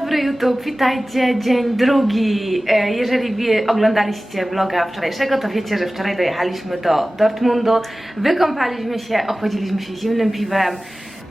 dobry YouTube, witajcie, dzień drugi. E, Jeżeli oglądaliście vloga wczorajszego, to wiecie, że wczoraj dojechaliśmy do Dortmundu, wykąpaliśmy się, ochłodziliśmy się zimnym piwem,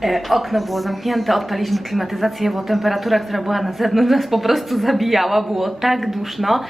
e, okno było zamknięte, odpaliśmy klimatyzację, bo temperatura, która była na zewnątrz nas po prostu zabijała, było tak duszno.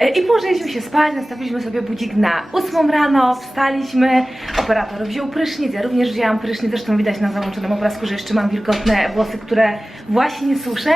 E, I położyliśmy się spać, nastawiliśmy sobie budzik na 8 rano, wstaliśmy, operator wziął prysznic, ja również wzięłam prysznic, zresztą widać na załączonym obrazku, że jeszcze mam wilgotne włosy, które właśnie suszę.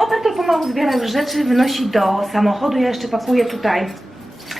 Operator pomału zbiera już rzeczy, wynosi do samochodu, ja jeszcze pakuję tutaj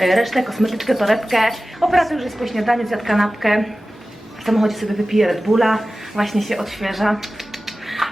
e, resztę, kosmetyczkę, torebkę. Operator już jest po śniadaniu, zjadł kanapkę. W samochodzie sobie wypije Red Bulla, właśnie się odświeża.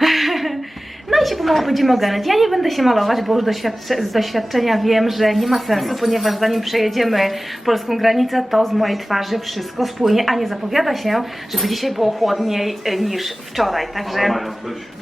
No i się pomału będziemy ogarniać. Ja nie będę się malować, bo już doświadcze, z doświadczenia wiem, że nie ma sensu, ponieważ zanim przejedziemy polską granicę, to z mojej twarzy wszystko spłynie, a nie zapowiada się, żeby dzisiaj było chłodniej y, niż wczoraj. Także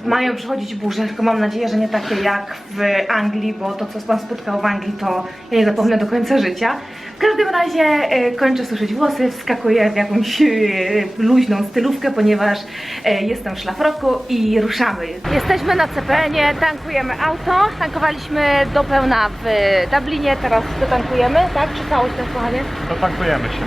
mają przychodzić burze, tylko mam nadzieję, że nie takie jak w Anglii, bo to co Pan spotkał w Anglii, to ja nie zapomnę do końca życia. W każdym razie y, kończę suszyć włosy, wskakuję w jakąś y, luźną stylówkę, ponieważ y, jestem w szlafroku i ruszamy. Jesteśmy na CPN-ie, tankujemy auto. Tankowaliśmy do pełna w Dublinie, teraz dotankujemy, tak? Czy całość tak kochanie? Dotankujemy się.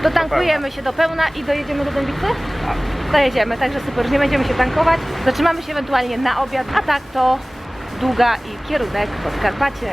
Dotankujemy się do pełna i dojedziemy do Dębicy? Dojedziemy, także super, że nie będziemy się tankować. Zatrzymamy się ewentualnie na obiad, a tak to długa i kierunek Podkarpacie.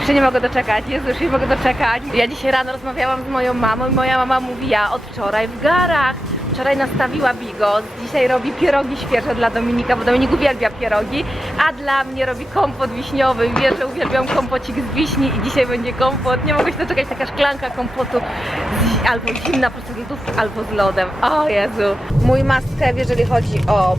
Jeszcze nie mogę doczekać, Jezu, już nie mogę doczekać. Ja dzisiaj rano rozmawiałam z moją mamą i moja mama mówi, ja od wczoraj w garach. Wczoraj nastawiła bigos, dzisiaj robi pierogi świeże dla Dominika, bo Dominik uwielbia pierogi, a dla mnie robi kompot wiśniowy. Wiesz, że uwielbiam kompocik z wiśni i dzisiaj będzie kompot. Nie mogę się doczekać, taka szklanka kompotu z, albo zimna prosto z albo z lodem. O Jezu. Mój must jeżeli chodzi o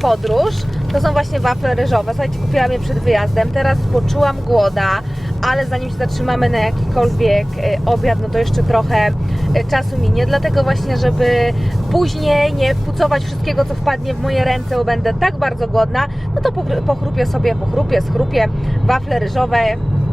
podróż, to są właśnie wafle ryżowe. Słuchajcie, kupiłam je przed wyjazdem, teraz poczułam głoda, ale zanim się zatrzymamy na jakikolwiek e, obiad, no to jeszcze trochę e, czasu minie, dlatego właśnie, żeby później nie wpucować wszystkiego, co wpadnie w moje ręce, bo będę tak bardzo głodna, no to pochrupię sobie, pochrupię, schrupię wafle ryżowe.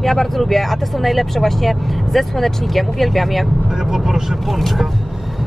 Ja bardzo lubię, a te są najlepsze właśnie ze słonecznikiem, uwielbiam je. Ja poproszę pączka.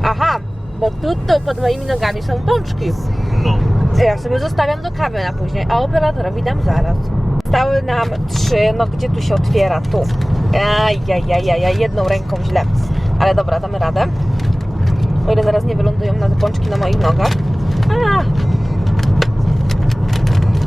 Aha, bo tutaj pod moimi nogami są pączki. No. Ja sobie zostawiam do kawy na później, a operatorowi dam zaraz. Stały nam trzy, no gdzie tu się otwiera? Tu. Ajajajaj, jedną ręką źle. Ale dobra, damy radę. O ile zaraz nie wylądują na te pączki na moich nogach. A.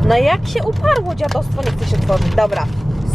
No jak się uparło dziadostwo, nie chce się otworzyć. Dobra,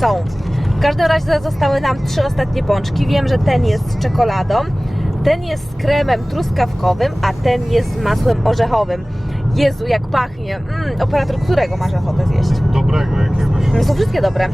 są. W każdym razie zostały nam trzy ostatnie pączki. Wiem, że ten jest z czekoladą, ten jest z kremem truskawkowym, a ten jest z masłem orzechowym. Jezu, jak pachnie. Mm, operator, którego masz ochotę zjeść? Dobrego jakiegoś. No są wszystkie dobre.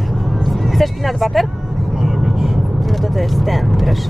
Chcesz peanut butter? Może być. No to to jest ten, proszę.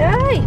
Ej!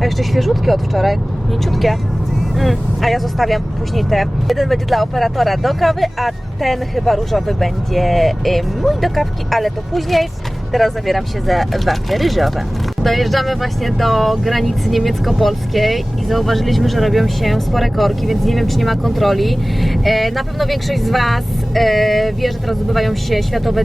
A jeszcze świeżutkie od wczoraj. Mięciutkie. Mm, a ja zostawiam później te. Jeden będzie dla operatora do kawy, a ten chyba różowy będzie y, mój do kawki, ale to później. Teraz zabieram się za wafle ryżowe. Dojeżdżamy właśnie do granicy niemiecko-polskiej i zauważyliśmy, że robią się spore korki, więc nie wiem, czy nie ma kontroli. E, na pewno większość z Was e, wie, że teraz odbywają się Światowe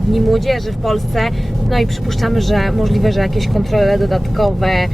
Dni Młodzieży w Polsce, no i przypuszczamy, że możliwe, że jakieś kontrole dodatkowe e,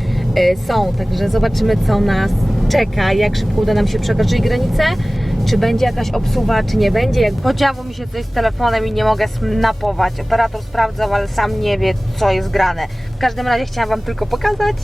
są, także zobaczymy, co nas czeka, jak szybko uda nam się przekroczyć granicę. Czy będzie jakaś obsuwa, czy nie będzie? Jak podziało mi się coś z telefonem i nie mogę snapować. Operator sprawdzał, ale sam nie wie, co jest grane. W każdym razie chciałam Wam tylko pokazać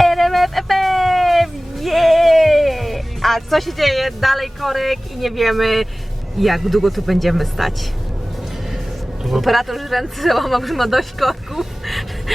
RMF FM! Yeah! A co się dzieje? Dalej korek i nie wiemy, jak długo tu będziemy stać. To, Operator już ręce załamał, że ma dość korków.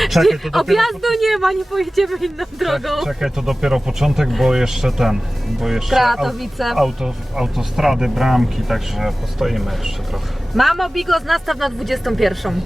czekaj, to dopiero, Objazdu nie ma, nie pojedziemy inną drogą. czekaj, to dopiero początek, bo jeszcze ten, bo jeszcze Kratowice. au- auto, autostrady, bramki, także postoimy jeszcze trochę. Mamo, Bigos, nastaw na 21.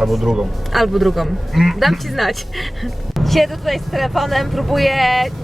Albo drugą. Albo drugą. Dam ci znać. Siedzę tutaj z telefonem, próbuję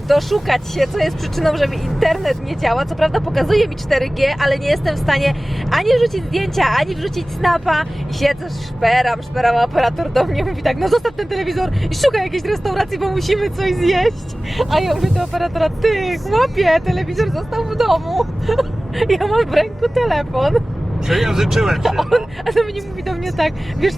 doszukać się, co jest przyczyną, że mi internet nie działa. Co prawda pokazuje mi 4G, ale nie jestem w stanie ani wrzucić zdjęcia, ani wrzucić snapa. I siedzę, szperam, szperam, operator do mnie mówi tak, no zostaw ten telewizor i szukaj jakiejś restauracji, bo musimy coś zjeść. A ja mówię do operatora, ty chłopie, telewizor został w domu. Ja mam w ręku telefon. Przejęzyczyłem się, no. A to mnie mówi do mnie tak, wiesz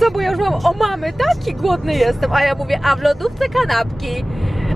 co, bo ja już mam o mamy, taki głodny jestem, a ja mówię, a w lodówce kanapki.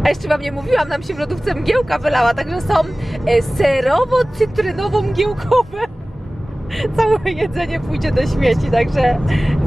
A jeszcze wam nie mówiłam, nam się w lodówce mgiełka wylała, także są e, serowo-cytrynowo-mgiełkowe. całe jedzenie pójdzie do śmieci, także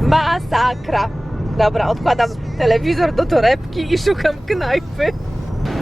masakra. Dobra, odkładam telewizor do torebki i szukam knajpy.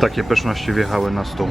Takie pyszności wjechały na stół.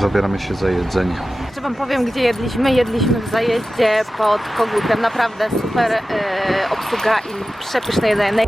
Zabieramy się za jedzenie. Jeszcze Wam powiem, gdzie jedliśmy. Jedliśmy w zajeździe pod Kogutem. Naprawdę super e, obsługa i przepyszne jedzenie.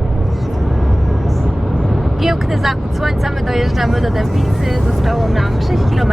Piękny zachód słońca, my dojeżdżamy do Dębicy. Zostało nam 6 km.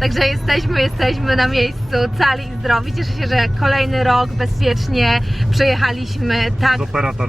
Także jesteśmy, jesteśmy na miejscu cali i zdrowi. Cieszę się, że kolejny rok bezpiecznie przejechaliśmy tak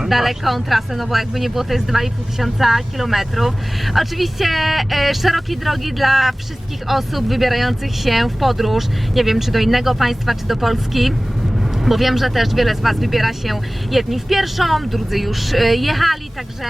daleką trasę, no bo jakby nie było, to jest 2,5 tysiąca kilometrów. Oczywiście e, szerokie drogi dla wszystkich osób wybierających się w podróż, nie wiem czy do innego państwa, czy do Polski. Bo wiem, że też wiele z Was wybiera się jedni w pierwszą, drudzy już e, jechali, także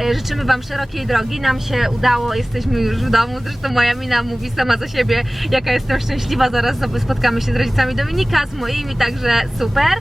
e, życzymy Wam szerokiej drogi. Nam się udało, jesteśmy już w domu. Zresztą moja mina mówi sama za siebie, jaka jestem szczęśliwa. Zaraz spotkamy się z rodzicami Dominika, z moimi, także super.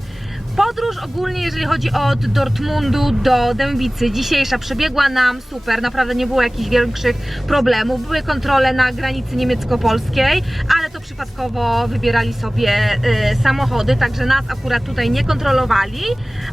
Podróż ogólnie, jeżeli chodzi od Dortmundu do Dębicy, dzisiejsza przebiegła nam super, naprawdę nie było jakichś większych problemów. Były kontrole na granicy niemiecko-polskiej, ale to przypadkowo wybierali sobie y, samochody, także nas akurat tutaj nie kontrolowali.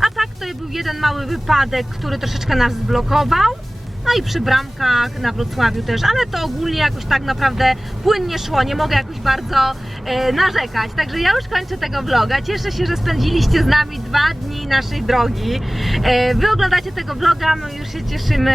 A tak to był jeden mały wypadek, który troszeczkę nas zblokował. No i przy bramkach na Wrocławiu też, ale to ogólnie jakoś tak naprawdę płynnie szło, nie mogę jakoś bardzo e, narzekać. Także ja już kończę tego vloga. Cieszę się, że spędziliście z nami dwa dni naszej drogi. E, wy oglądacie tego vloga, my już się cieszymy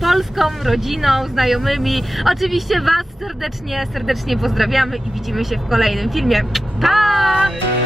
Polską, rodziną, znajomymi. Oczywiście Was serdecznie, serdecznie pozdrawiamy i widzimy się w kolejnym filmie. Pa!